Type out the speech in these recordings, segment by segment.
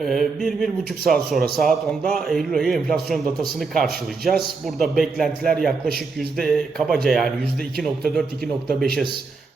Ee, Bir, bir buçuk saat sonra saat 10'da Eylül ayı enflasyon datasını karşılayacağız. Burada beklentiler yaklaşık yüzde kabaca yani yüzde 2.4-2.5'e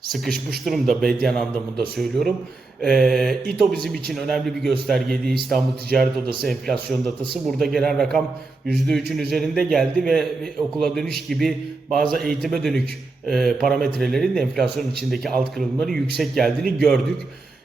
sıkışmış durumda medyan anlamında söylüyorum. Ee, İTO bizim için önemli bir göstergeydi. İstanbul Ticaret Odası enflasyon datası. Burada gelen rakam %3'ün üzerinde geldi ve ve okula dönüş gibi bazı eğitime dönük e, parametrelerin de enflasyon içindeki alt kırılımların yüksek geldiğini gördük.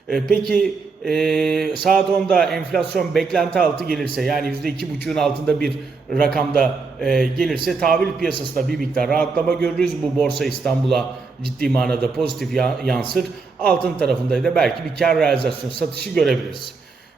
E, Peki e, saat 10'da enflasyon beklenti altı gelirse yani %2,5'un altında bir rakamda e, gelirse tahvil piyasasında bir miktar rahatlama görürüz. Bu borsa İstanbul'a ciddi manada pozitif ya- yansır. Altın tarafında da belki bir kar realizasyon satışı görebiliriz.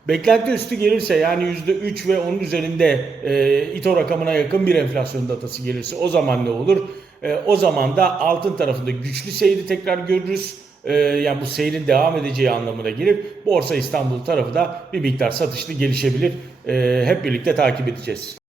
Beklenti üstü gelirse yani %3 ve onun üzerinde e, İTO rakamına yakın bir enflasyon datası gelirse o zaman ne olur? E, o zaman da altın tarafında güçlü seyri tekrar görürüz. E, yani bu seyrin devam edeceği anlamına gelir. Borsa İstanbul tarafı da bir miktar satışlı gelişebilir. E, hep birlikte takip edeceğiz.